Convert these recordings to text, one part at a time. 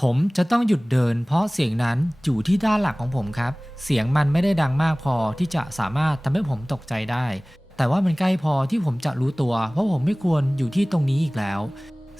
ผมจะต้องหยุดเดิน เพราะเสียงนั้นอยู่ที่ด้านหลังของผมครับ เสียงมันไม่ได้ดังมากพอที่จะสามารถทำให้ผมตกใจได้ แต่ว่ามันใกล้พอที่ผมจะรู้ตัวว่าผมไม่ควรอยู่ที่ตรงนี้อีกแล้ว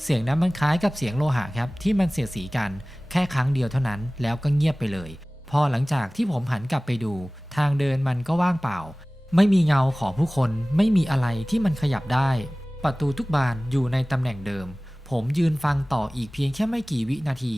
เสียงนั้นมันคล้ายกับเสียงโลหะครับ ที่มันเสียสีกันแค่ครั้งเดียวเท่านั้นแล้วก็เงียบไปเลย พอหลังจากที่ผมหันกลับไปดู ทางเดินมันก็ว่างเปล่า ไม่มีเงาของผู้คน ไม่มีอะไรที่มันขยับได้ ประตูทุกบานอยู่ในตำแหน่งเดิม ผมยืนฟังต่ออีกเพียงแค่ไม่กี่วินาที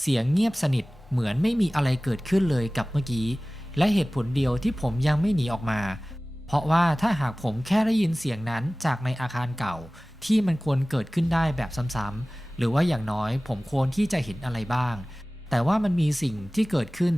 เสียงเงียบสนิทเหมือนไม่มีอะไรเกิดขึ้นเลยกับเมื่อกี้ และเหตุผลเดียวที่ผมยังไม่หนีออกมา เพราะว่าถ้าหากผมแค่ได้ยินเสียงนั้นจากในอาคารเก่า ที่มันควรเกิดขึ้นได้แบบซ้ำๆหรือว่าอย่างน้อยผมควรที่จะเห็นอะไรบ้าง แต่ว่ามันมีสิ่งที่เกิดขึ้น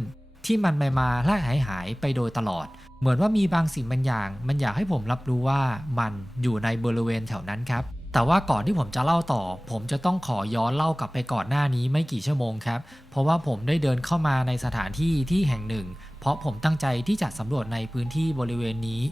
ที่มันไปมาล่าหายหายไปโดยตลอด เหมือนว่ามีบางสิ่งบางอย่าง มันอยากให้ผมรับรู้ว่ามันอยู่ในบริเวณแถวนั้นครับ แต่ว่าก่อนที่ผมจะเล่าต่อ ผมจะต้องขอย้อนเล่ากลับไปก่อนหน้านี้ไม่กี่ชั่วโมงครับ เพราะว่าผมได้เดินเข้ามาในสถานที่ที่แห่งหนึ่ง เพราะผมตั้งใจที่จะสำรวจในพื้นที่บริเวณนี้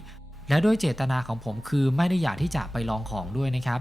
และด้วยเจตนาของผมคือไม่ได้อยากที่จะไปลองของด้วยนะครับ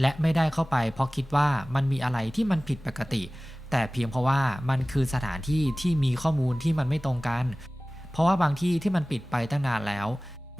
และไม่ได้เข้าไปเพราะคิดว่ามันมีอะไรที่มันผิดปกติ แต่เพียงเพราะว่ามันคือสถานที่ที่มีข้อมูลที่มันไม่ตรงกัน เพราะว่าบางที่ที่มันปิดไปตั้งนานแล้ว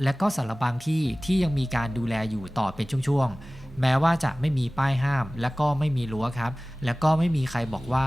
และก็สำหรับบางที่ที่ยังมีการดูแลอยู่ต่อเป็นช่วงๆ แม้ว่าจะไม่มีป้ายห้าม และก็ไม่มีรั้วครับ และก็ไม่มีใครบอกว่า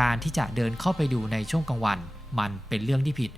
การที่จะเดินเข้าไปดูในช่วงกลางวัน มันเป็นเรื่องที่ผิด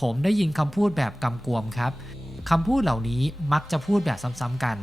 ผมได้ยินคำพูดแบบกำกวมครับคำพูดเหล่านี้มักจะพูดแบบซ้ำๆกัน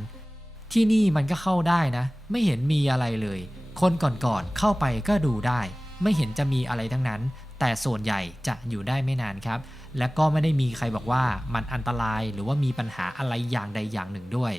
ที่นี่มันก็เข้าได้นะ ไม่เห็นมีอะไรเลย คนก่อนๆเข้าไปก็ดูได้ ไม่เห็นจะมีอะไรทั้งนั้น แต่ส่วนใหญ่จะอยู่ได้ไม่นานครับ และก็ไม่ได้มีใครบอกว่ามันอันตรายหรือว่ามีปัญหาอะไรอย่างใดอย่างหนึ่งด้วย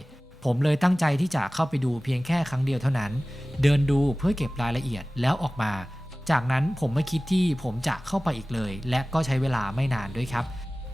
ผมเลยตั้งใจที่จะเข้าไปดูเพียงแค่ครั้งเดียวเท่านั้น เดินดูเพื่อเก็บรายละเอียดแล้วออกมา จากนั้นผมไม่คิดที่ผมจะเข้าไปอีกเลย และก็ใช้เวลาไม่นานด้วยครับ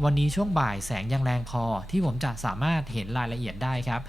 วันนี้ช่วงบ่ายแสงยังแรงพอที่ผมจะสามารถเห็นรายละเอียดได้ครับ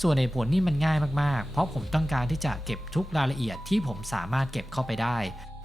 ส่วนในผลนี่มันง่ายมากๆ เพราะผมต้องการที่จะเก็บทุกรายละเอียดที่ผมสามารถเก็บเข้าไปได้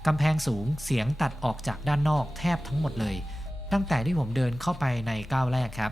กำแพงสูงเสียงตัดออกจากด้านนอกแทบทั้งหมดเลย ตั้งแต่ที่ผมเดินเข้าไปในก้าวแรกครับ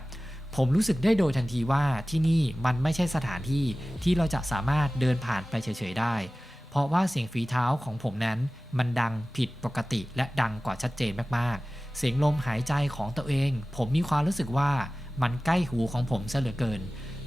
ผมรู้สึกได้โดยทันทีว่าที่นี่มันไม่ใช่สถานที่ที่เราจะสามารถเดินผ่านไปเฉยๆได้ เพราะว่าเสียงฝีเท้าของผมนั้นมันดังผิดปกติและดังกว่าชัดเจนมากๆ เสียงลมหายใจของตัวเอง ผมมีความรู้สึกว่ามันใกล้หูของผมซะเหลือเกิน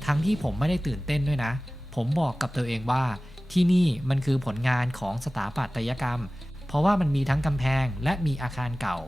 ทั้งที่ผมไม่ได้ตื่นเต้นด้วยนะ ผมบอกกับตัวเองว่าที่นี่มันคือผลงานของสถาปัตยกรรม เพราะว่ามันมีทั้งกำแพงและมีอาคารเก่า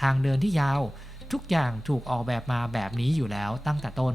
ทางเดินที่ยาว ทุกอย่างถูกออกแบบมาแบบนี้อยู่แล้วตั้งแต่ต้น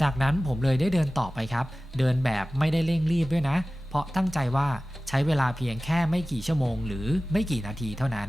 จากนั้นผมเลยได้เดินต่อไปครับ เดินแบบไม่ได้เร่งรีบด้วยนะ เพราะตั้งใจว่าใช้เวลาเพียงแค่ไม่กี่ชั่วโมง หรือไม่กี่นาทีเท่านั้น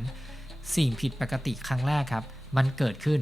สิ่งผิดปกติครั้งแรกครับ มันเกิดขึ้น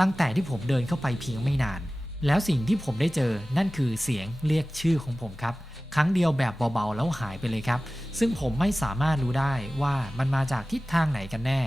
ตั้งแต่ที่ผมเดินเข้าไปเพียงไม่นาน แล้วสิ่งที่ผมได้เจอนั่นคือเสียงเรียกชื่อของผมครับครั้งเดียวแบบเบาๆแล้วหายไปเลยครับ ซึ่งผมไม่สามารถรู้ได้ว่ามันมาจากทิศทางไหนกันแน่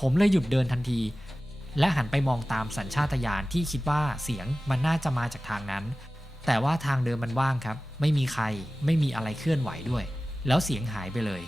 ผมเลยหยุดเดินทันที และหันไปมองตามสัญชาตญาณที่คิดว่าเสียงมันน่าจะมาจากทางนั้น แต่ว่าทางเดินมันว่างครับ ไม่มีใครไม่มีอะไรเคลื่อนไหวด้วย แล้วเสียงหายไปเลย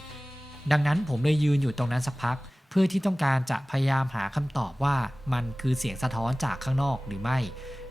ดังนั้นผมเลยยืนอยู่ตรงนั้นสักพัก เพื่อที่ต้องการจะพยายามหาคำตอบว่ามันคือเสียงสะท้อนจากข้างนอกหรือไม่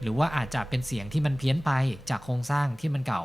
หรือว่าอาจจะเป็นเสียงที่มันเพี้ยนไปจากโครงสร้างที่มันเก่า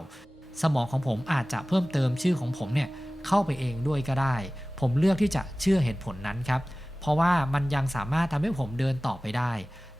สมองของผมอาจจะเพิ่มเติมชื่อของผมเนี่ยเข้าไปเองด้วยก็ได้ ผมเลือกที่จะเชื่อเหตุผลนั้นครับ เพราะว่ามันยังสามารถทำให้ผมเดินต่อไปได้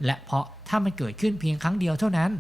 และเพราะถ้ามันเกิดขึ้นเพียงครั้งเดียวเท่านั้น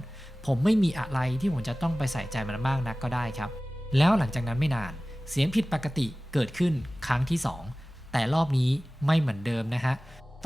ผมไม่มีอะไรที่ผมจะต้องไปใส่ใจมันมากนักก็ได้ครับ แล้วหลังจากนั้นไม่นาน เสียงผิดปกติเกิดขึ้นครั้งที่ 2 แต่รอบนี้ไม่เหมือนเดิมนะฮะ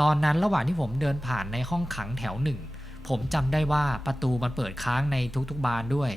ตอนนั้นระหว่างที่ผมเดินผ่านในห้องขังแถวหนึ่งผมจำได้ว่าประตูมันเปิดค้างในทุกๆบานด้วย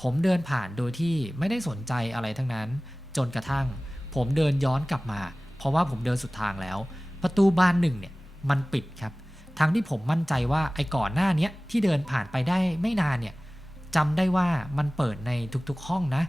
ผมเดินผ่านโดยที่ไม่ได้สนใจอะไรทั้งนั้น จนกระทั่ง ผมเดินย้อนกลับมา เพราะว่าผมเดินสุดทางแล้ว ประตูบานหนึ่งเนี่ยมันปิดครับ ทั้งที่ผมมั่นใจว่าไอ้ก่อนหน้านี้ที่เดินผ่านไปได้ไม่นานเนี่ยจำได้ว่ามันเปิดในทุกๆห้องนะ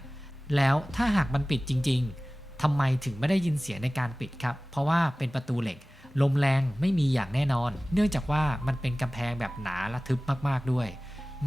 แล้วถ้าหากมันปิดจริง ๆทำไมถึงไม่ได้ยินเสียงในการปิดครับ เพราะว่าเป็นประตูเหล็ก ลมแรงไม่มีอย่างแน่นอน เนื่องจากว่ามันเป็นกำแพงแบบหนาและทึบมากๆด้วย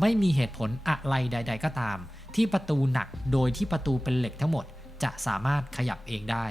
ไม่มีเหตุผลอะไรใด ๆ ก็ตาม ที่ประตูหนักโดยที่ประตูเป็นเหล็กทั้งหมด จะสามารถขยับเองได้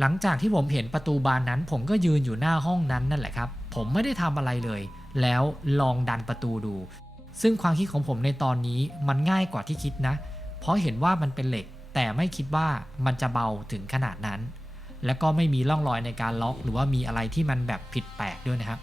หลังจากที่ผมเห็นประตูบานนั้น ผมก็ยืนอยู่หน้าห้องนั้นนั่นแหละครับ ผมไม่ได้ทำอะไรเลย แล้วลองดันประตูดู ซึ่งความคิดของผมในตอนนี้มันง่ายกว่าที่คิดนะ เพราะเห็นว่ามันเป็นเหล็ก แต่ไม่คิดว่ามันจะเบาถึงขนาดนั้น และก็ไม่มีร่องรอยในการล็อก หรือว่ามีอะไรที่มันแบบผิดแปลกด้วยนะครับ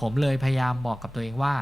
ผมเลยพยายามบอกกับตัวเองว่า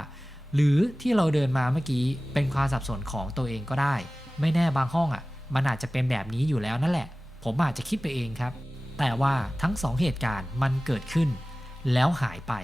หรือที่เราเดินมาเมื่อกี้เป็นความสับสนของตัวเองก็ได้ ไม่แน่บางห้องอะ มันอาจจะเป็นแบบนี้อยู่แล้วนั่นแหละ ผมอาจจะคิดไปเองครับ แต่ว่าทั้งสองเหตุการณ์มันเกิดขึ้น แล้วหายไป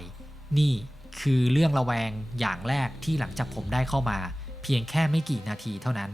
นี่คือเรื่องระแวงอย่างแรกที่หลังจากผมได้เข้ามา เพียงแค่ไม่กี่นาทีเท่านั้น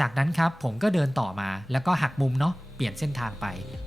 จากนั้นครับผมก็เดินต่อมาแล้วก็หักมุมเนาะเปลี่ยนเส้นทางไป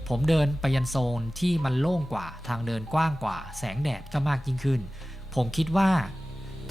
ผมเดินไปยันโซนที่มันโล่งกว่าทางเดินกว้างกว่า แสงแดดก็มากยิ่งขึ้น ผมคิดว่า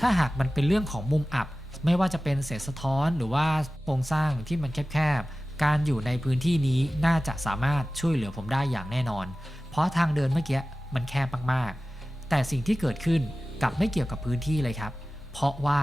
ถ้าหากมันเป็นเรื่องของมุมอับ ไม่ว่าจะเป็นเศษสะท้อนหรือว่าโครงสร้างที่มันแคบๆ การอยู่ในพื้นที่นี้น่าจะสามารถช่วยเหลือผมได้อย่างแน่นอน เพราะทางเดินเมื่อกี้มันแคบมากๆ แต่สิ่งที่เกิดขึ้นกลับไม่เกี่ยวกับพื้นที่เลยครับ เพราะว่า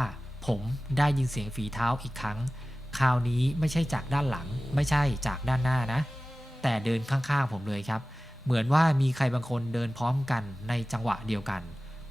ผมได้ยินเสียงฝีเท้าอีกครั้ง คราวนี้ไม่ใช่จากด้านหลัง ไม่ใช่จากด้านหน้านะ แต่เดินข้างๆผมเลยครับ เหมือนว่ามีใครบางคนเดินพร้อมกันในจังหวะเดียวกัน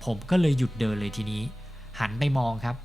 ผมก็เลยหยุดเดินเลยทีนี้ หันไปมองครับ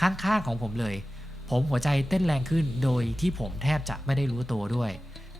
ข้างๆของผมเลย ผมหัวใจเต้นแรงขึ้นโดยที่ผมแทบจะไม่ได้รู้ตัวด้วย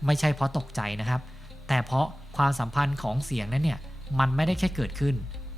ไม่ใช่เพราะตกใจนะครับ แต่เพราะความสัมพันธ์ของเสียงนั้นเนี่ยมันไม่ได้แค่เกิดขึ้น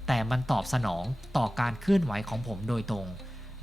แต่มันตอบสนองต่อการเคลื่อนไหวของผมโดยตรง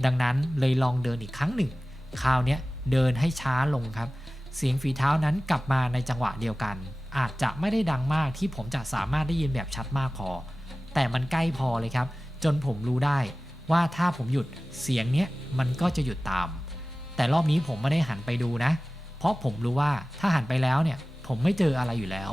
ดังนั้นเลยลองเดินอีกครั้งหนึ่ง คราวนี้เดินให้ช้าลงครับ เสียงฝีเท้านั้นกลับมาในจังหวะเดียวกัน อาจจะไม่ได้ดังมากที่ผมจะสามารถได้ยินแบบชัดมากพอ แต่มันใกล้พอเลยครับ จนผมรู้ได้ว่าถ้าผมหยุดเสียงเนี้ยมันก็จะหยุดตาม แต่รอบนี้ผมไม่ได้หันไปดูนะ เพราะผมรู้ว่าถ้าหันไปแล้วเนี่ย ผมไม่เจออะไรอยู่แล้ว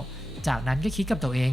จากนั้นก็คิดกับตัวเอง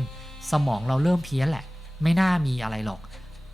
สมองเราเริ่มเพี้ยนแหละ ไม่น่ามีอะไรหรอก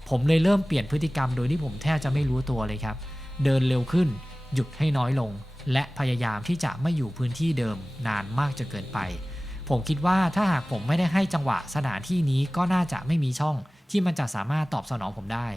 ผมเลยเริ่มเปลี่ยนพฤติกรรมโดยที่ผมแทบจะไม่รู้ตัวเลยครับ เดินเร็วขึ้น หยุดให้น้อยลง และพยายามที่จะไม่อยู่พื้นที่เดิมนานมากจนเกินไป ผมคิดว่าถ้าหากผมไม่ได้ให้จังหวะสถานที่นี้ก็น่าจะไม่มีช่องที่มันจะสามารถตอบสนองผมได้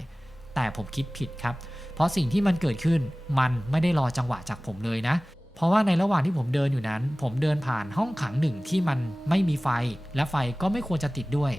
แต่ผมคิดผิดครับ เพราะสิ่งที่มันเกิดขึ้นมันไม่ได้รอจังหวะจากผมเลยนะ เพราะว่าในระหว่างที่ผมเดินอยู่นั้น ผมเดินผ่านห้องขังหนึ่งที่มันไม่มีไฟ และไฟก็ไม่ควรจะติดด้วย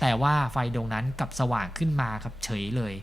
แต่ว่าไฟดวงนั้นกับสว่างขึ้นมาครับเฉยเลย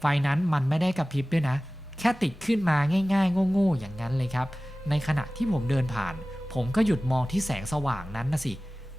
ไฟนั้นมันไม่ได้กระพริบด้วยนะ แค่ติดขึ้นมาง่าย ๆ โง่ๆอย่างนั้นเลยครับ ในขณะที่ผมเดินผ่าน ผมก็หยุดมองที่แสงสว่างนั้นนะสิ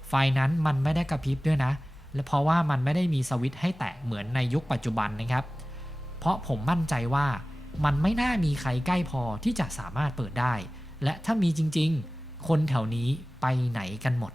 ไฟนั้นมันไม่ได้กระพริบด้วยนะ และเพราะว่ามันไม่ได้มีสวิตช์ให้แตะเหมือนในยุคปัจจุบันนะครับ เพราะผมมั่นใจว่ามันไม่น่ามีใครใกล้พอที่จะสามารถเปิดได้ และถ้ามีจริงๆ คนแถวนี้ไปไหนกันหมด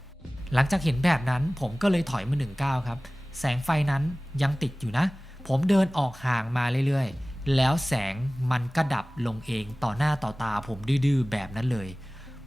หลังจากเห็นแบบนั้นผมก็เลยถอยมาหนึ่งก้าวครับ แสงไฟนั้นยังติดอยู่นะ ผมเดินออกห่างมาเรื่อยๆ แล้วแสงมันก็ดับลงเองต่อหน้าต่อตาผมดื้อๆแบบนั้นเลย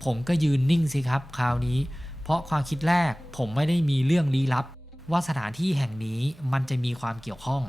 ผมก็ยืนนิ่งสิครับ คราวนี้ เพราะความคิดแรกผมไม่ได้มีเรื่องลี้ลับ ว่าสถานที่แห่งนี้มันจะมีความเกี่ยวข้อง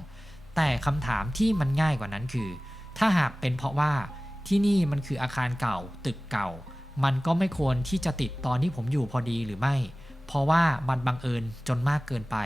แต่คำถามที่มันง่ายกว่านั้นคือ ถ้าหากเป็นเพราะว่าที่นี่มันคืออาคารเก่า ตึกเก่า มันก็ไม่ควรที่จะติดตอนที่ผมอยู่พอดีหรือไม่ เพราะว่ามันบังเอิญจนมากเกินไป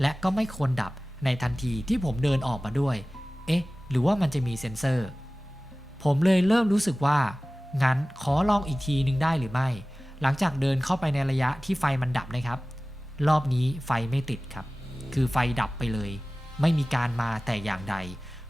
และก็ไม่ควรดับในทันทีที่ผมเดินออกมาด้วย เอ๊ะ หรือว่ามันจะมีเซ็นเซอร์ ผมเลยเริ่มรู้สึกว่า งั้นขอลองอีกทีนึงได้หรือไม่ หลังจากเดินเข้าไปในระยะที่ไฟมันดับนะครับ รอบนี้ไฟไม่ติดครับ คือไฟดับไปเลย ไม่มีการมาแต่อย่างใด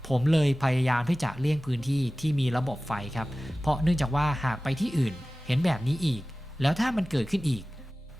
ผมเลยพยายามที่จะเลี่ยงพื้นที่ที่มีระบบไฟครับ เพราะเนื่องจากว่าหากไปที่อื่นเห็นแบบนี้อีก แล้วถ้ามันเกิดขึ้นอีก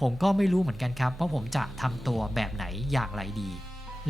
ผมก็ไม่รู้เหมือนกันครับว่าผมจะทำตัวแบบไหนอย่างไรดี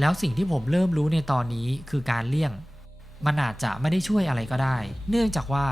แล้วสิ่งที่ผมเริ่มรู้ในตอนนี้คือการเลี่ยง มันอาจจะไม่ได้ช่วยอะไรก็ได้ เนื่องจากว่า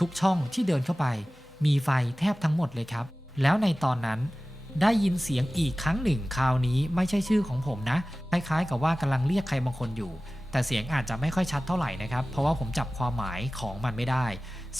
ทุกช่องที่เดินเข้าไป มีไฟแทบทั้งหมดเลยครับ แล้วในตอนนั้น ได้ยินเสียงอีกครั้งหนึ่งคราวนี้ไม่ใช่ชื่อของผมนะ คล้ายๆ กับว่ากำลังเรียกใครบางคนอยู่ แต่เสียงอาจจะไม่ค่อยชัดเท่าไหร่นะครับ เพราะว่าผมจับความหมายของมันไม่ได้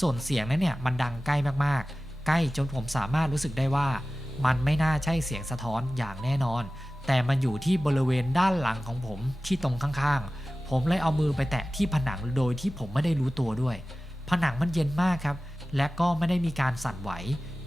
ส่วนเสียงนั้นเนี่ยมันดังใกล้มากๆ ใกล้จนผมสามารถรู้สึกได้ว่า มันไม่น่าใช่เสียงสะท้อนอย่างแน่นอน แต่มันอยู่ที่บริเวณด้านหลังของผมที่ตรงข้างๆ ผมเลยเอามือไปแตะที่ผนังโดยที่ผมไม่ได้รู้ตัวด้วย ผนังมันเย็นมากครับ และก็ไม่ได้มีการสั่นไหว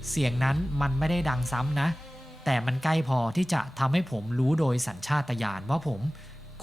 เสียงนั้นมันไม่ได้ดังซ้ำนะ แต่มันใกล้พอที่จะทำให้ผมรู้โดยสัญชาตญาณว่าผม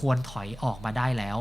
ควรถอยออกมาได้แล้ว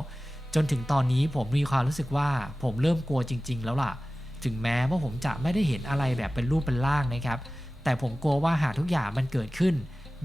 จนถึงตอนนี้ผมมีความรู้สึกว่าผมเริ่มกลัวจริง ๆ แล้วล่ะ ถึงแม้ว่าผมจะไม่ได้เห็นอะไรแบบเป็นรูปเป็นร่างนะครับ แต่ผมกลัวว่าหากทุกอย่างมันเกิดขึ้น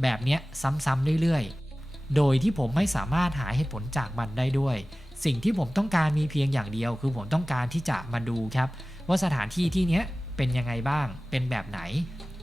แบบเนี้ยซ้ำๆเรื่อยๆ โดยที่ผมไม่สามารถหาเหตุผลจากมันได้ด้วย สิ่งที่ผมต้องการมีเพียงอย่างเดียว คือผมต้องการที่จะมาดูครับ ว่าสถานที่ที่เนี้ยเป็นยังไงบ้าง เป็นแบบไหน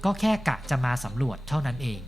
ก็แค่กะจะมาสำรวจเท่านั้นเอง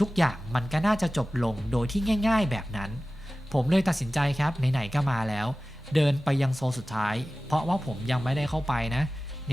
ทุกอย่างมันก็น่าจะจบลงโดยที่ง่าย ๆ แบบนั้น ผมเลยตัดสินใจครับไหนๆก็มาแล้ว เดินไปยังโซนสุดท้าย เพราะว่าผมยังไม่ได้เข้าไปนะ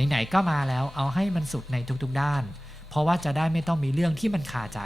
ไหนๆก็มาแล้วเอาให้มันสุดในทุกๆด้าน เพราะว่าจะได้ไม่ต้องมีเรื่องที่มันคาใจ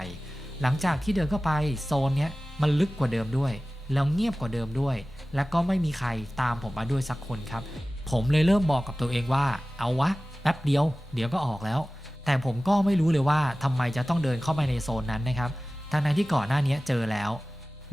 หลังจากที่เดินเข้าไปโซนเนี้ยมันลึกกว่าเดิมด้วย แล้วเงียบกว่าเดิมด้วย และก็ไม่มีใครตามผมมาด้วยสักคนครับ ผมเลยเริ่มบอกกับตัวเองว่า เอาวะ แป๊บเดียวเดี๋ยวก็ออกแล้ว แต่ผมก็ไม่รู้เลยว่าทำไมจะต้องเดินเข้าไปในโซนนั้นนะครับทั้งนั้นที่ก่อนหน้านี้เจอแล้ว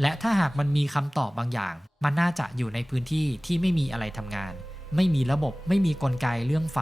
และถ้าหากมันมีคำตอบบางอย่าง มันน่าจะอยู่ในพื้นที่ที่ไม่มีอะไรทำงาน ไม่มีระบบไม่มีกลไกเรื่องไฟ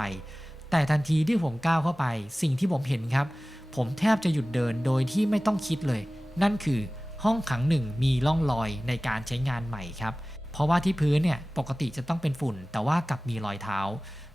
แต่ทันทีที่ผมก้าวเข้าไป สิ่งที่ผมเห็นครับ ผมแทบจะหยุดเดินโดยที่ไม่ต้องคิดเลย นั่นคือห้องขังหนึ่งมีร่องรอยในการใช้งานใหม่ครับ เพราะว่าที่พื้นเนี่ยปกติจะต้องเป็นฝุ่น แต่ว่ากลับมีรอยเท้า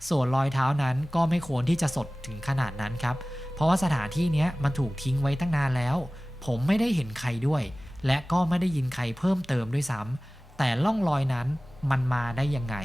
ส่วนรอยเท้านั้นก็ไม่ควรที่จะสดถึงขนาดนั้นครับ เพราะว่าสถานที่นี้มันถูกทิ้งไว้ตั้งนานแล้ว ผมไม่ได้เห็นใครด้วย และก็ไม่ได้ยินใครเพิ่มเติมด้วยซ้ำแต่ล่องรอยนั้นมันมาได้ยังไง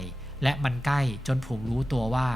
และมันใกล้จนผมรู้ตัวว่า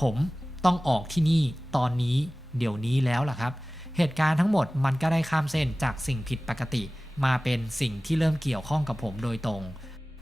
ผมต้องออกที่นี่ตอนนี้เดี๋ยวนี้แล้วล่ะครับ เหตุการณ์ทั้งหมดมันก็ได้ข้ามเส้นจากสิ่งผิดปกติ มาเป็นสิ่งที่เริ่มเกี่ยวข้องกับผมโดยตรง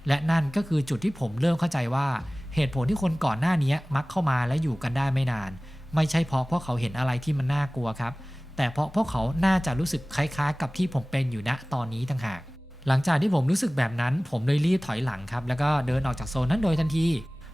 และนั่นก็คือจุดที่ผมเริ่มเข้าใจว่า เหตุผลที่คนก่อนหน้านี้มักเข้ามาและอยู่กันได้ไม่นาน ไม่ใช่เพราะพวกเขาเห็นอะไรที่มันน่ากลัวครับ แต่เพราะพวกเขาน่าจะรู้สึกคล้ายๆ กับที่ผมเป็นอยู่ณตอนนี้ต่างหาก หลังจากที่ผมรู้สึกแบบนั้น ผมเลยรีบถอยหลังครับ แล้วก็เดินออกจากโซนนั้นโดยทันที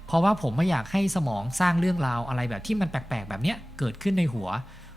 เพราะว่าผมไม่อยากให้สมองสร้างเรื่องราวอะไรแบบที่มันแปลกๆ แบบเนี้ยเกิดขึ้นในหัว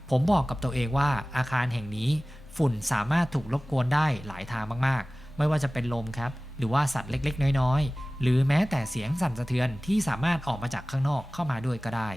ผมบอกกับตัวเองว่าอาคารแห่งนี้ ฝุ่นสามารถถูกรบกวนได้หลายทางมากๆ ไม่ว่าจะเป็นลมครับ หรือว่าสัตว์เล็กๆ น้อยๆ หรือแม้แต่เสียงสั่นสะเทือนที่สามารถออกมาจากข้างนอกเข้ามาด้วยก็ได้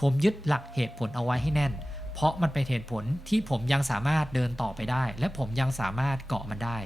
ผมยึดหลักเหตุผลเอาไว้ให้แน่น เพราะมันเป็นเหตุผลที่ผมยังสามารถเดินต่อไปได้ และผมยังสามารถเกาะมันได้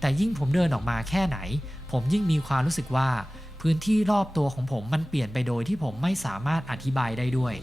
แต่ยิ่งผมเดินออกมาแค่ไหน ผมยิ่งมีความรู้สึกว่า พื้นที่รอบตัวของผมมันเปลี่ยนไปโดยที่ผมไม่สามารถอธิบายได้ด้วย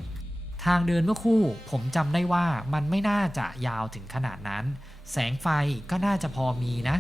ทางเดินเมื่อคู่ ผมจำได้ว่ามันไม่น่าจะยาวถึงขนาดนั้น แสงไฟก็น่าจะพอมีนะ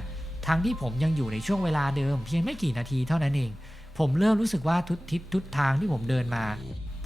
ทั้งที่ผมยังอยู่ในช่วงเวลาเดิม เพียงไม่กี่นาทีเท่านั้นเอง ผมเริ่มรู้สึกว่าทุกทิศทุกทางที่ผมเดินมา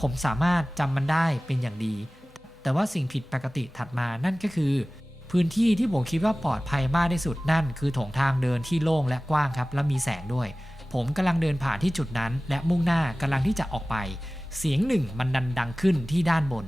ผมสามารถจำมันได้เป็นอย่างดี แต่ว่าสิ่งผิดปกติถัดมานั่นก็คือ พื้นที่ที่ผมคิดว่าปลอดภัยมากที่สุดนั่น คือโถงทางเดินที่โล่งและกว้างครับ และมีแสงด้วย ผมกำลังเดินผ่านที่จุดนั้น และมุ่งหน้ากำลังที่จะออกไป เสียงหนึ่งมันดันดังขึ้นที่ด้านบน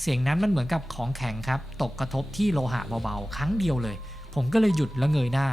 เสียงนั้นมันเหมือนกับของแข็งครับ ตกกระทบที่โลหะเบาๆ ครั้งเดียวเลย ผมก็เลยหยุดและเงยหน้า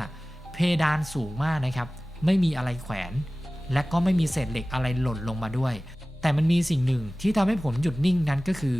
เพดานสูงมากนะครับ ไม่มีอะไรแขวน และก็ไม่มีเศษเหล็กอะไรหล่นลงมาด้วย แต่มันมีสิ่งหนึ่งที่ทำให้ผมหยุดนิ่งนั้นก็คือ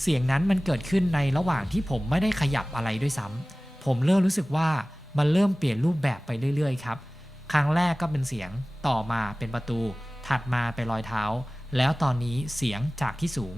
เสียงนั้นมันเกิดขึ้นในระหว่างที่ผมไม่ได้ขยับอะไรด้วยซ้ำผมเริ่มรู้สึกว่ามันเริ่มเปลี่ยนรูปแบบไปเรื่อยๆครับ ครั้งแรกก็เป็นเสียง ต่อมาเป็นประตู ถัดมาเป็นรอยเท้า แล้วตอนนี้เสียงจากที่สูง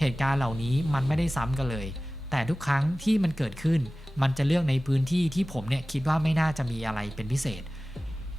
เหตุการณ์เหล่านี้มันไม่ได้ซ้ำกันเลย แต่ทุกครั้งที่มันเกิดขึ้น มันจะเลือกในพื้นที่ที่ผมเนี่ยคิดว่าไม่น่าจะมีอะไรเป็นพิเศษ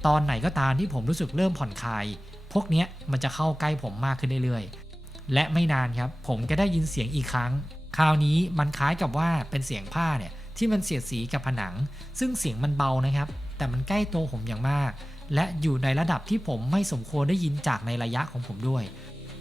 ตอนไหนก็ตามที่ผมรู้สึกเริ่มผ่อนคลาย พวกเนี้ยมันจะเข้าใกล้ผมมากขึ้นเรื่อยๆ และไม่นานครับ ผมก็ได้ยินเสียงอีกครั้ง คราวนี้มันคล้ายกับว่าเป็นเสียงผ้าเนี่ยที่มันเสียดสีกับผนัง ซึ่งเสียงมันเบานะครับ แต่มันใกล้ตัวผมอย่างมาก และอยู่ในระดับที่ผมไม่สมควรได้ยินจากในระยะของผมด้วย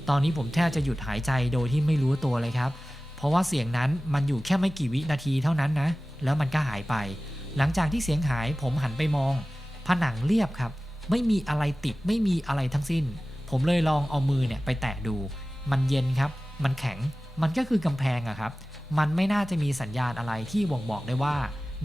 ตอนนี้ผมแทบจะหยุดหายใจโดยที่ไม่รู้ตัวเลยครับ ราะว่าเสียงนั้นมันอยู่แค่ไม่กี่วินาทีเท่านั้นนะ แล้วมันก็หายไป หลังจากที่เสียงหายผมหันไปมอง ผนังเรียบครับ ไม่มีอะไรติดไม่มีอะไรทั้งสิ้น ผมเลยลองเอามือเนี่ยไปแตะดู มันเย็นครับ มันแข็ง มันก็คือกำแพงอะครับ มันไม่น่าจะมีสัญญาณอะไรที่บ่งบอกได้ว่า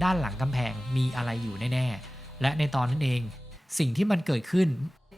ด้านหลังกำแพงมีอะไรอยู่แน่ๆ และในตอนนั้นเอง สิ่งที่มันเกิดขึ้น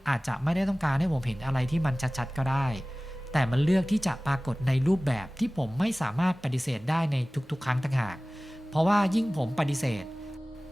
อาจจะไม่ได้ต้องการให้ผมเห็นอะไรที่มันชัดๆ ก็ได้ แต่มันเลือกที่จะปรากฏในรูปแบบที่ผมไม่สามารถปฏิเสธได้ในทุกๆ ครั้งต่างหาก เพราะว่ายิ่งผมปฏิเสธ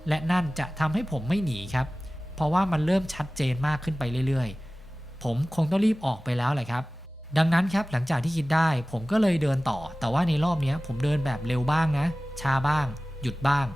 และนั่นจะทำให้ผมไม่หนีครับ เพราะว่ามันเริ่มชัดเจนมากขึ้นไปเรื่อยๆ ผมคงต้องรีบออกไปแล้วแหละครับ ดังนั้นครับหลังจากที่คิดได้ผมก็เลยเดินต่อ แต่ว่าในรอบนี้ผมเดินแบบเร็วบ้างนะ ช้าบ้าง หยุดบ้าง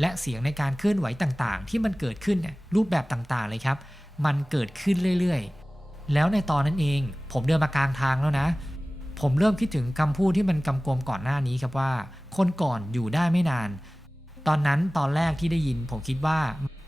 และเสียงในการเคลื่อนไหวต่างๆ ที่มันเกิดขึ้นเนี่ยรูปแบบต่างๆเลยครับ มันเกิดขึ้นเรื่อยๆ แล้วในตอนนั้นเอง ผมเดินมากลางทางแล้วนะ ผมเริ่มคิดถึงคำพูดที่มันกำกวมก่อนหน้านี้ครับว่า คนก่อนอยู่ได้ไม่นาน ตอนนั้นตอนแรกที่ได้ยิน ผมคิดว่า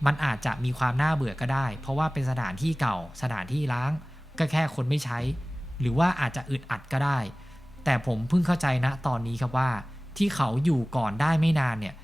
มันอาจจะมีความน่าเบื่อก็ได้ เพราะว่าเป็นสถานที่เก่า สถานที่ล้าง ก็แค่คนไม่ใช้ หรือว่าอาจจะอึดอัดก็ได้ แต่ผมเพิ่งเข้าใจนะตอนนี้ครับว่า ที่เขาอยู่ก่อนได้ไม่นานเนี่ย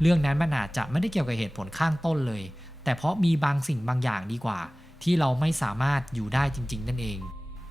เรื่องนั้นมันอาจจะไม่ได้เกี่ยวกับเหตุผลข้างต้นเลย แต่เพราะมีบางสิ่งบางอย่างดีกว่า ที่เราไม่สามารถอยู่ได้จริง ๆ นั่นเอง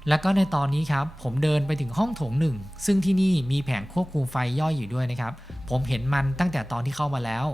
แล้วก็ในตอนนี้ครับผมเดินไปถึงห้องโถงหนึ่งซึ่งที่นี่มีแผงควบคุมไฟย่อยอยู่ด้วยนะครับ ผมเห็นมันตั้งแต่ตอนที่เข้ามาแล้ว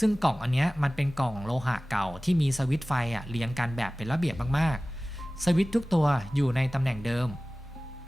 ซึ่งกล่องอันเนี้ยมันเป็นกล่องโลหะเก่าที่มีสวิตช์ไฟอะเรียงกันแบบเป็นระเบียบมากๆ สวิตช์ทุกตัวอยู่ในตำแหน่งเดิม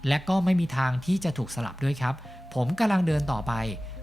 และก็ไม่มีทางที่จะถูกสลับด้วยครับ ผมกำลังเดินต่อไป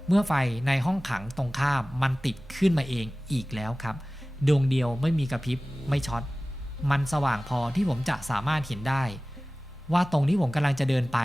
เมื่อไฟในห้องขังตรงข้ามมันติดขึ้นมาเองอีกแล้วครับ ดวงเดียวไม่มีกระพริบไม่ช็อต มันสว่างพอที่ผมจะสามารถเห็นได้ ว่าตรงที่ผมกำลังจะเดินไป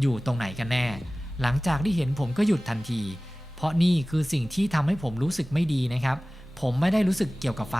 อยู่ตรงไหนกันแน่ หลังจากที่เห็นผมก็หยุดทันที เพราะนี่คือสิ่งที่ทำให้ผมรู้สึกไม่ดีนะครับ ผมไม่ได้รู้สึกเกี่ยวกับไฟ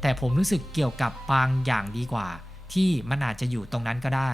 แต่ผมรู้สึกเกี่ยวกับบางอย่างดีกว่า ที่มันอาจจะอยู่ตรงนั้นก็ได้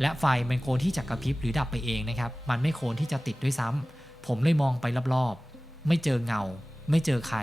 และไฟมันโคนที่จะกระพริบหรือดับไปเองนะครับ มันไม่โคนที่จะติดด้วยซ้ำผมเลยมองไปรอบๆ ไม่เจอเงา ไม่เจอใคร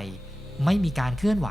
ไม่มีการเคลื่อนไหว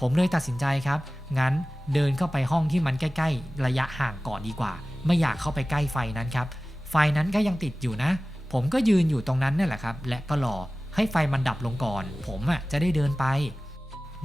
ผมเลยตัดสินใจครับ งั้นเดินเข้าไปห้องที่มันใกล้ ๆ ระยะห่างก่อนดีกว่า ไม่อยากเข้าไปใกล้ไฟนั้นครับ ไฟนั้นก็ยังติดอยู่นะ ผมก็ยืนอยู่ตรงนั้นนั่นแหละครับ และก็รอให้ไฟมันดับลงก่อน ผมอะจะได้เดินไป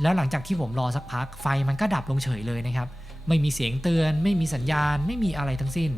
แล้วหลังจากที่ผมรอสักพัก ไฟมันก็ดับลงเฉยเลยนะครับ ไม่มีเสียงเตือน ไม่มีสัญญาณ ไม่มีอะไรทั้งสิ้น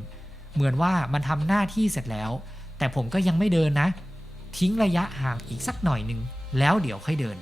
เหมือนว่ามันทำหน้าที่เสร็จแล้ว แต่ผมก็ยังไม่เดินนะ ทิ้งระยะห่างอีกสักหน่อยหนึ่งแล้วเดี๋ยวค่อยเดิน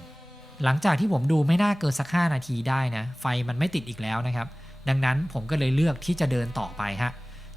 หลังจากที่ผมดูไม่น่าเกินสัก 5 นาทีได้นะ ไฟมันไม่ติดอีกแล้วนะครับ ดังนั้นผมก็เลยเลือกที่จะเดินต่อไปฮะ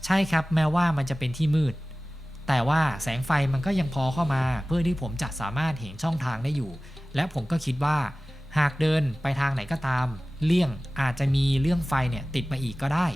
ใช่ครับแม้ว่ามันจะเป็นที่มืด แต่ว่าแสงไฟมันก็ยังพอเข้ามา เพื่อที่ผมจะสามารถเห็นช่องทางได้อยู่ และผมก็คิดว่า หากเดินไปทางไหนก็ตาม เลี่ยงอาจจะมีเรื่องไฟเนี่ยติดมาอีกก็ได้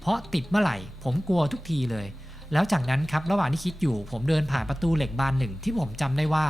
เพราะติดเมื่อไหร่ผมกลัวทุกทีเลย แล้วจากนั้นครับระหว่างที่คิดอยู่ ผมเดินผ่านประตูเหล็กบานหนึ่งที่ผมจำได้ว่า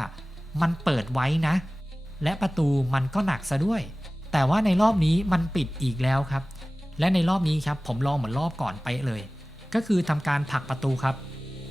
มันเปิดไว้นะ และประตูมันก็หนักซะด้วย แต่ว่าในรอบนี้มันปิดอีกแล้วครับ และในรอบนี้ครับผมลองเหมือนรอบก่อนไปเลย ก็คือทำการผลักประตูครับ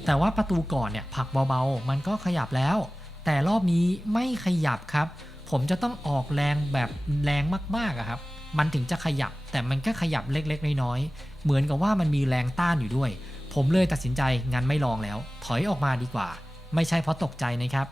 แต่ว่าประตูก่อนเนี่ยผลักเบาๆ มันก็ขยับแล้ว แต่รอบนี้ไม่ขยับครับ ผมจะต้องออกแรงแบบแรงมากๆอะครับ มันถึงจะขยับ แต่มันก็ขยับเล็กๆ น้อยๆ เหมือนกับว่ามันมีแรงต้านอยู่ด้วย ผมเลยตัดสินใจงั้นไม่ลองแล้ว ถอยออกมาดีกว่า ไม่ใช่เพราะตกใจนะครับ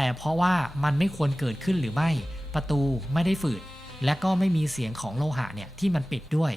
แต่เพราะว่ามันไม่ควรเกิดขึ้นหรือไม่ ประตูไม่ได้ฝืด และก็ไม่มีเสียงของโลหะเนี่ยที่มันปิดด้วย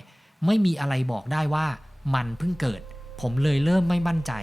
ไม่มีอะไรบอกได้ว่ามันเพิ่งเกิด ผมเลยเริ่มไม่มั่นใจ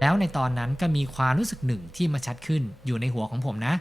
แล้วในตอนนั้นก็มีความรู้สึกหนึ่งที่มาชัดขึ้นอยู่ในหัวของผมนะ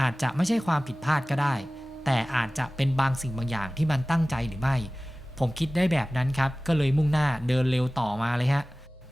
อาจจะไม่ใช่ความผิดพลาดก็ได้ แต่อาจจะเป็นบางสิ่งบางอย่างที่มันตั้งใจหรือไม่ ผมคิดได้แบบนั้นครับ ก็เลยมุ่งหน้าเดินเร็วต่อมาเลยฮะ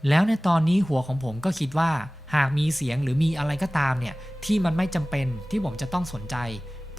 แล้วในตอนนี้หัวของผมก็คิดว่าหากมีเสียงหรือมีอะไรก็ตามเนี่ยที่มันไม่จำเป็นที่ผมจะต้องสนใจ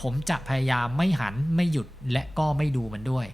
ผมจะพยายามไม่หันไม่หยุดและก็ไม่ดูมันด้วย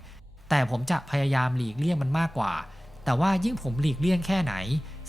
แต่ผมจะพยายามหลีกเลี่ยงมันมากกว่า แต่ว่ายิ่งผมหลีกเลี่ยงแค่ไหน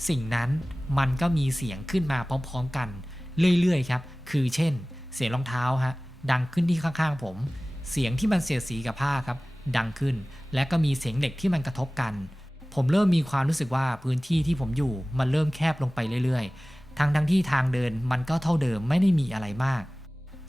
สิ่งนั้นมันก็มีเสียงขึ้นมาพร้อมๆกัน เรื่อยๆครับ คือเช่น เสียงรองเท้าฮะดังขึ้นที่ข้างๆผม เสียงที่มันเสียดสีกับผ้าครับ ดังขึ้น และก็มีเสียงเหล็กที่มันกระทบกัน ผมเริ่มมีความรู้สึกว่าพื้นที่ที่ผมอยู่มันเริ่มแคบลงไปเรื่อยๆทางทั้งที่ทางเดินมันก็เท่าเดิมไม่ได้มีอะไรมาก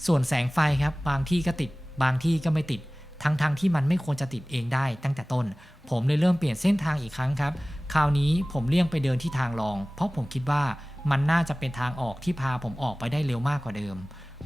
ส่วนแสงไฟครับบางที่ก็ติด บางที่ก็ไม่ติด ทั้งๆทที่มันไม่ควรจะติดเองได้ตั้งแต่ต้น ผมเลยเริ่มเปลี่ยนเส้นทางอีกครั้งครับ คราวนี้ผมเลี่ยงไปเดินที่ทางรอง เพราะผมคิดว่ามันน่าจะเป็นทางออกที่พาผมออกไปได้เร็วมากกว่าเดิม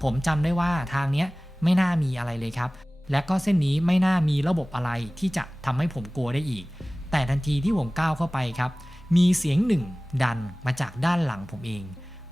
ผมจำได้ว่าทางเนี้ยไม่น่ามีอะไรเลยครับ และก็เส้นนี้ไม่น่ามีระบบอะไรที่จะทำให้ผมกลัวได้อีก แต่ทันทีที่ผมก้าวเข้าไปครับ มีเสียงหนึ่งดันมาจากด้านหลังผมเอง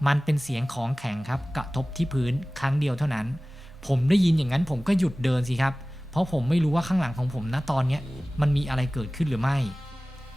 มันเป็นเสียงของแข็งครับกระทบที่พื้นครั้งเดียวเท่านั้น ผมได้ยินอย่างนั้นผมก็หยุดเดินสิครับ เพราะผมไม่รู้ว่าข้างหลังของผมณตอนนี้มันมีอะไรเกิดขึ้นหรือไม่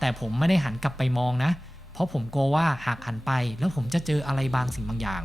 แต่ผมไม่ได้หันกลับไปมองนะ เพราะผมกลัวว่าหากหันไป แล้วผมจะเจออะไรบางสิ่งบางอย่าง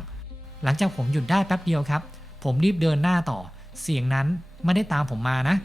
หลังจากผมหยุดได้แป๊บเดียวครับ ผมรีบเดินหน้าต่อ เสียงนั้นไม่ได้ตามผมมานะ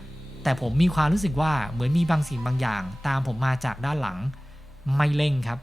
แต่ผมมีความรู้สึกว่าเหมือนมีบางสิ่งบางอย่าง ตามผมมาจากด้านหลัง ไม่เร่งครับ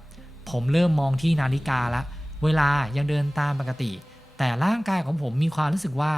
ผมเริ่มมองที่นาฬิกาละ เวลายังเดินตามปกติ แต่ร่างกายของผมมีความรู้สึกว่า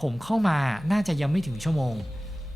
ผมเข้ามาน่าจะยังไม่ถึงชั่วโมง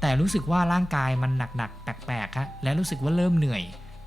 แต่รู้สึกว่าร่างกายมันหนักๆแปลกๆครับและรู้สึกว่าเริ่มเหนื่อย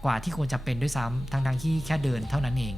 กว่าที่ควรจะเป็นด้วยซ้ำทั้งๆที่แค่เดินเท่านั้นเอง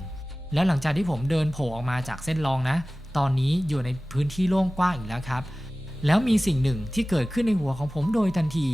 แล้วหลังจากที่ผมเดินโผล่ออกมาจากเส้นรองนะ ตอนนี้อยู่ในพื้นที่โล่งกว้างอีกแล้วครับ แล้วมีสิ่งหนึ่งที่เกิดขึ้นในหัวของผมโดยทันที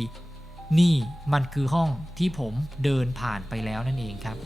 นี่มันคือห้องที่ผมเดินผ่านไปแล้วนั่นเองครับ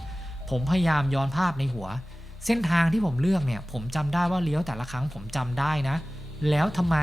ผมพยายามย้อนภาพในหัว เส้นทางที่ผมเลือกเนี่ย ผมจำได้ว่าเลี้ยวแต่ละครั้งผมจำได้นะ แล้วทำไม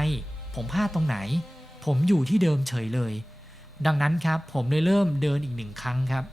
ผมพลาดตรงไหน ผมอยู่ที่เดิมเฉยเลย ดังนั้นครับผมเลยเริ่มเดินอีกหนึ่งครั้งครับ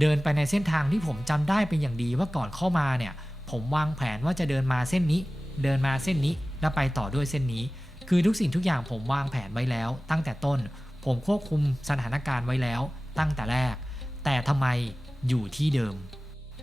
เดินไปในเส้นทางที่ผมจำได้เป็นอย่างดีว่าก่อนเข้ามาเนี่ย ผมวางแผนว่าจะเดินมาเส้นนี้ เดินมาเส้นนี้แล้วไปต่อด้วยเส้นนี้ คือทุกสิ่งทุกอย่างผมวางแผนไว้แล้ว ตั้งแต่ต้น ผมควบคุมสถานการณ์ไว้แล้ว ตั้งแต่แรก แต่ทำไมอยู่ที่เดิม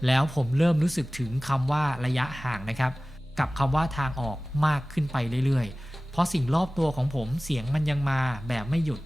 แล้วผมเริ่มรู้สึกถึงคำว่าระยะห่างนะครับ กับคำว่าทางออกมากขึ้นไปเรื่อยๆ เพราะสิ่งรอบตัวของผมเสียงมันยังมาแบบไม่หยุด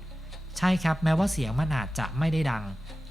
ใช่ครับแม้ว่าเสียงมันอาจจะไม่ได้ดัง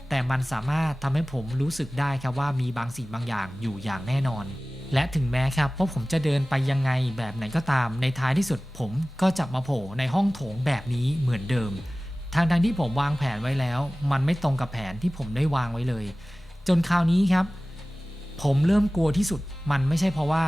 แต่มันสามารถทำให้ผมรู้สึกได้ครับว่ามีบางสิ่งบางอย่างอยู่อย่างแน่นอน และถึงแม้ครับว่าผมจะเดินไปยังไงแบบไหนก็ตาม ในท้ายที่สุดผมก็จะมาโผล่ในห้องโถงแบบนี้เหมือนเดิม ทางทางที่ผมวางแผนไว้แล้ว มันไม่ตรงกับแผนที่ผมได้วางไว้เลย จนคราวนี้ครับ ผมเริ่มกลัวที่สุด มันไม่ใช่เพราะว่า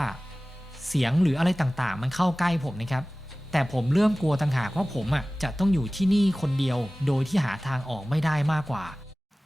เสียงหรืออะไรต่างๆ มันเข้าใกล้ผมนะครับ แต่ผมเริ่มกลัวต่างหากว่าผมอะจะต้องอยู่ที่นี่คนเดียว โดยที่หาทางออกไม่ได้มากกว่า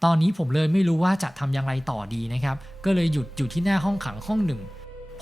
ตอนนี้ผมเลยไม่รู้ว่าจะทำอย่างไรต่อดีนะครับ ก็เลยหยุดอยู่ที่หน้าห้องขังห้องหนึ่ง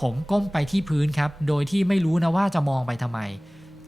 ผมก้มไปที่พื้นครับ โดยที่ไม่รู้นะว่าจะมองไปทำไม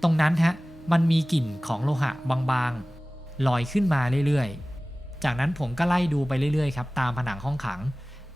ตรงนั้นฮะ มันมีกลิ่นของโลหะบางๆลอยขึ้นมาเรื่อยๆ จากนั้นผมก็ไล่ดูไปเรื่อยๆครับตามผนังห้องขัง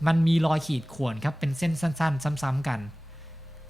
มันมีรอยขีดข่วนครับเป็นเส้นสั้น ๆ ซ้ำๆกัน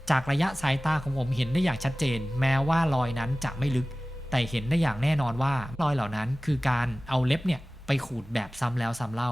จากระยะสายตาของผมเห็นได้อย่างชัดเจน แม้ว่ารอยนั้นจะไม่ลึก แต่เห็นได้อย่างแน่นอนว่ารอยเหล่านั้นคือการเอาเล็บเนี่ยไปขูดแบบซ้ำแล้วซ้ำเล่า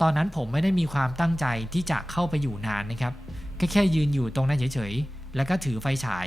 ตอนนั้นผมไม่ได้มีความตั้งใจที่จะเข้าไปอยู่นานนะครับ แค่แค่ยืนอยู่ตรงนั้นเฉยๆ แล้วก็ถือไฟฉาย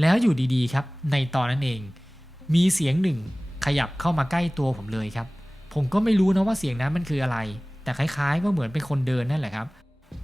แล้วอยู่ดีๆครับ ในตอนนั้นเอง มีเสียงหนึ่งขยับเข้ามาใกล้ตัวผมเลยครับ ผมก็ไม่รู้นะว่าเสียงนั้นมันคืออะไร แต่คล้ายๆว่าเหมือนเป็นคนเดินนั่นแหละครับ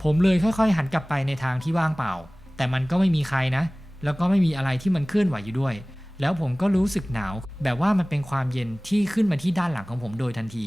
ผมเลยค่อยๆ หันกลับไปในทางที่ว่างเปล่า แต่มันก็ไม่มีใครนะ แล้วก็ไม่มีอะไรที่มันเคลื่อนไหวอยู่ด้วย แล้วผมก็รู้สึกหนาว แบบว่ามันเป็นความเย็นที่ขึ้นมาที่ด้านหลังของผมโดยทันที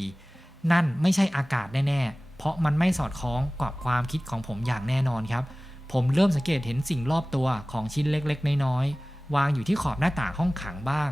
นั่นไม่ใช่อากาศแน่ๆ เพราะมันไม่สอดคล้องกับความคิดของผมอย่างแน่นอนครับ ผมเริ่มสังเกตเห็นสิ่งรอบตัวของชิ้นเล็กๆ น้อยๆ วางอยู่ที่ขอบหน้าต่างห้องขังบ้าง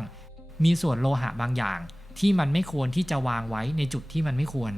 มีส่วนโลหะบางอย่าง ที่มันไม่ควรที่จะวางไว้ในจุดที่มันไม่ควร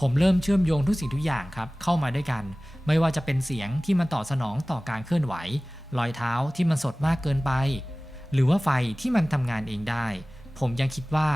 ผมเริ่มเชื่อมโยงทุกสิ่งทุกอย่างครับ เข้ามาด้วยกัน ไม่ว่าจะเป็นเสียงที่มันตอบสนองต่อการเคลื่อนไหว รอยเท้าที่มันสดมากเกินไป หรือว่าไฟที่มันทำงานเองได้ ผมยังคิดว่า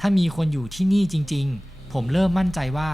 ถ้ามีคนอยู่ที่นี่จริง ๆ ผมเริ่มมั่นใจว่า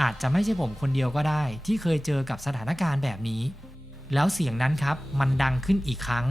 อาจจะไม่ใช่ผมคนเดียวก็ได้ ที่เคยเจอกับสถานการณ์แบบนี้ แล้วเสียงนั้นครับมันดังขึ้นอีกครั้ง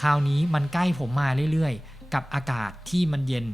คราวนี้มันใกล้ผมมาเรื่อยๆ กับอากาศที่มันเย็น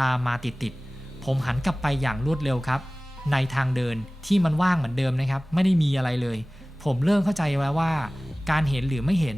ตามมาติดๆ ผมหันกลับไปอย่างรวดเร็วครับ ในทางเดินที่มันว่างเหมือนเดิมนะครับ ไม่ได้มีอะไรเลย ผมเริ่มเข้าใจแล้วว่า การเห็นหรือไม่เห็น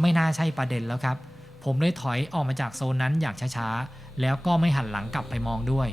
ไม่น่าใช่ประเด็นแล้วครับ ผมเลยถอยออกมาจากโซนนั้นอย่างช้าๆ แล้วก็ไม่หันหลังกลับไปมองด้วย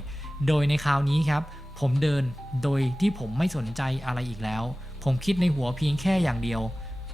โดยในคราวนี้ครับ ผมเดินโดยที่ผมไม่สนใจอะไรอีกแล้ว ผมคิดในหัวเพียงแค่อย่างเดียว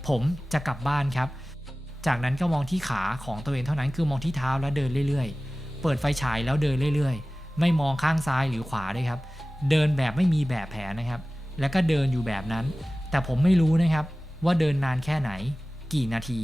ผมจะกลับบ้านครับ จากนั้นก็มองที่ขาของตัวเองเท่านั้นคือมองที่เท้าแล้วเดินเรื่อยๆ เปิดไฟฉายแล้วเดินเรื่อยๆ ไม่มองข้างซ้ายหรือขวาด้วยครับ เดินแบบไม่มีแบบแผนนะครับ แล้วก็เดินอยู่แบบนั้น แต่ผมไม่รู้นะครับว่าเดินนานแค่ไหน กี่นาที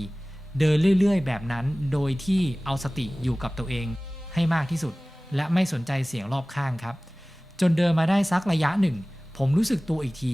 เดินเรื่อยๆ แบบนั้น โดยที่เอาสติอยู่กับตัวเองให้มากที่สุด และไม่สนใจเสียงรอบข้างครับ จนเดินมาได้สักระยะหนึ่ง ผมรู้สึกตัวอีกที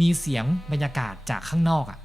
มีเสียงบรรยากาศจากข้างนอกอะ่ะ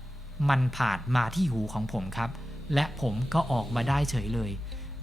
มันผ่านมาที่หูของผมครับ และผมก็ออกมาได้เฉยเลย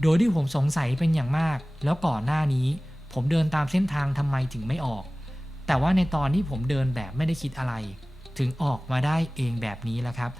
โดยที่ผมสงสัยเป็นอย่างมาก แล้วก่อนหน้านี้ ผมเดินตามเส้นทางทำไมถึงไม่ออก แต่ว่าในตอนที่ผมเดินแบบไม่ได้คิดอะไร ถึงออกมาได้เองแบบนี้แหละครับ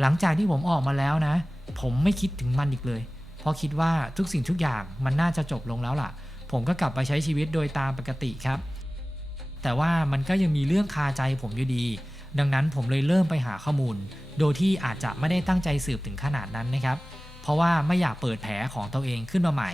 หลังจากที่ผมออกมาแล้วนะ ผมไม่คิดถึงมันอีกเลย เพราะคิดว่าทุกสิ่งทุกอย่างมันน่าจะจบลงแล้วล่ะ ผมก็กลับไปใช้ชีวิตโดยตามปกติครับ แต่ว่ามันก็ยังมีเรื่องคาใจผมอยู่ดี ดังนั้นผมเลยเริ่มไปหาข้อมูล โดยที่อาจจะไม่ได้ตั้งใจสืบถึงขนาดนั้นนะครับ เพราะว่าไม่อยากเปิดแผลของตัวเองขึ้นมาใหม่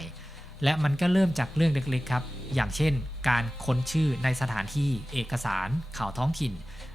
และมันก็เริ่มจากเรื่องเล็กๆครับ อย่างเช่น การค้นชื่อในสถานที่เอกสาร ข่าวท้องถิ่น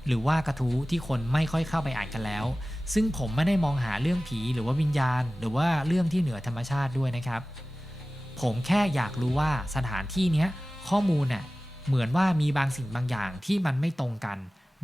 หรือว่ากระทู้ที่คนไม่ค่อยเข้าไปอ่านกันแล้ว ซึ่งผมไม่ได้มองหาเรื่องผีหรือว่าวิญญาณ หรือว่าเรื่องที่เหนือธรรมชาติด้วยนะครับ ผมแค่อยากรู้ว่าสถานที่เนี้ยข้อมูลน่ะเหมือนว่ามีบางสิ่งบางอย่างที่มันไม่ตรงกัน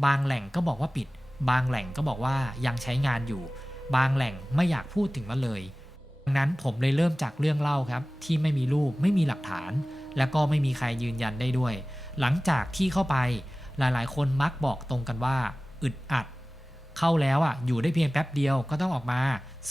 บางแหล่งก็บอกว่าปิด บางแหล่งก็บอกว่ายังใช้งานอยู่ บางแหล่งไม่อยากพูดถึงมันเลยดังนั้นผมเลยเริ่มจากเรื่องเล่าครับ ที่ไม่มีรูปไม่มีหลักฐาน และก็ไม่มีใครยืนยันได้ด้วย หลังจากที่เข้าไปหลายๆ คนมักบอกตรงกันว่า อึดอัด เข้าแล้วอะอยู่ได้เพียงแป๊บเดียวก็ต้องออกมา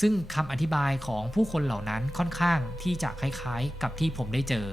ซึ่งคำอธิบายของผู้คนเหล่านั้นค่อนข้างที่จะคล้ายๆ กับที่ผมได้เจอ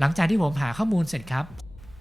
หลังจากที่ผมหาข้อมูลเสร็จครับ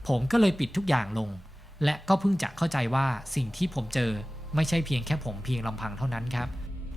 ผมก็เลยปิดทุกอย่างลง และก็เพิ่งจะเข้าใจว่าสิ่งที่ผมเจอไม่ใช่เพียงแค่ผมเพียงลำพังเท่านั้นครับ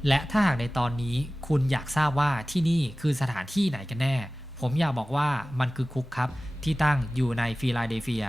และถ้าหากในตอนนี้คุณอยากทราบว่าที่นี่คือสถานที่ไหนกันแน่ ผมอยากบอกว่ามันคือคุกครับ ที่ตั้งอยู่ในฟิลาเดลเฟีย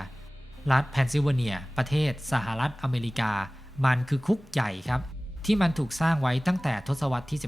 รัฐเพนซิลเวเนีย ประเทศสหรัฐอเมริกา มันคือคุกใหญ่ครับ ที่มันถูกสร้างไว้ตั้งแต่ทศวรรษที่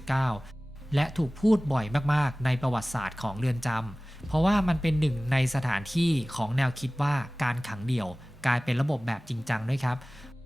19 และถูกพูดบ่อยมากๆ ในประวัติศาสตร์ของเรือนจำเพราะว่ามันเป็นหนึ่งในสถานที่ของแนวคิดว่าการขังเดี่ยว กลายเป็นระบบแบบจริงจังด้วยครับ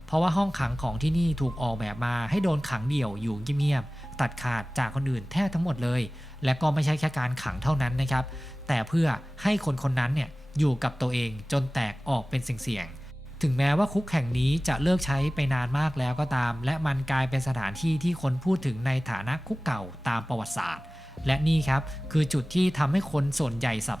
เพราะว่าห้องขังของที่นี่ถูกออกแบบมาให้โดนขังเดี่ยวอยู่เงียบๆตัดขาดจากคนอื่นแทบทั้งหมดเลย และก็ไม่ใช่แค่การขังเท่านั้นนะครับ แต่เพื่อให้คนคนนั้นเนี่ยอยู่กับตัวเองจนแตกออกเป็นเสี่ยงๆถึงแม้ว่าคุกแห่งนี้จะเลิกใช้ไปนานมากแล้วก็ตาม และมันกลายเป็นสถานที่ที่คนพูดถึงในฐานะคุกเก่าตามประวัติศาสตร์และนี่ครับคือจุดที่ทำให้คนส่วนใหญ่สับ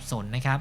สนนะครับ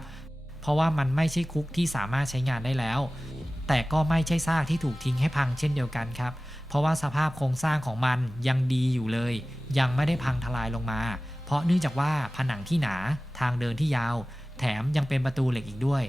ราะว่ามันไม่ใช่คุกที่สามารถใช้งานได้แล้ว แต่ก็ไม่ใช่ซากที่ถูกทิ้งให้พังเช่นเดียวกันครับ เพราะว่าสภาพโครงสร้างของมันยังดีอยู่เลย ยังไม่ได้พังทลายลงมา เพราะเนื่องจากว่าผนังที่หนาทางเดินที่ยาว แถมยังเป็นประตูเหล็กอีกด้วย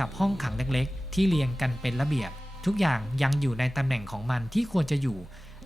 กับห้องขังเล็กๆ ที่เรียงกันเป็นระเบียบ ทุกอย่างยังอยู่ในตำแหน่งของมันที่ควรจะอยู่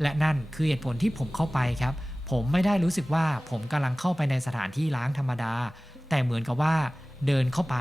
และนั่นคือเหตุผลที่ผมเข้าไปครับ ผมไม่ได้รู้สึกว่าผมกำลังเข้าไปในสถานที่ล้างธรรมดา แต่เหมือนกับว่า เดินเข้าไป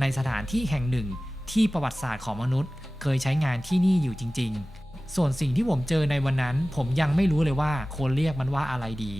ในสถานที่แห่งหนึ่ง ที่ประวัติศาสตร์ของมนุษย์ เคยใช้งานที่นี่อยู่จริง ๆ ส่วนสิ่งที่ผมเจอในวันนั้น ผมยังไม่รู้เลยว่าควรเรียกมันว่าอะไรดี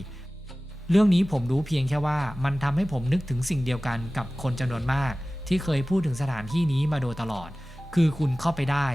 เรื่องนี้ผมรู้เพียงแค่ว่ามันทำให้ผมนึกถึงสิ่งเดียวกันกับคนจำนวนมาก ที่เคยพูดถึงสถานที่นี้มาโดยตลอด คือคุณเข้าไปได้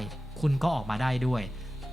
คุณก็ออกมาได้ด้วย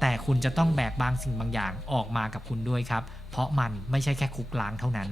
แต่คุณจะต้องแบกบางสิ่งบางอย่างออกมากับคุณด้วยครับ เพราะมันไม่ใช่แค่คุกล้างเท่านั้น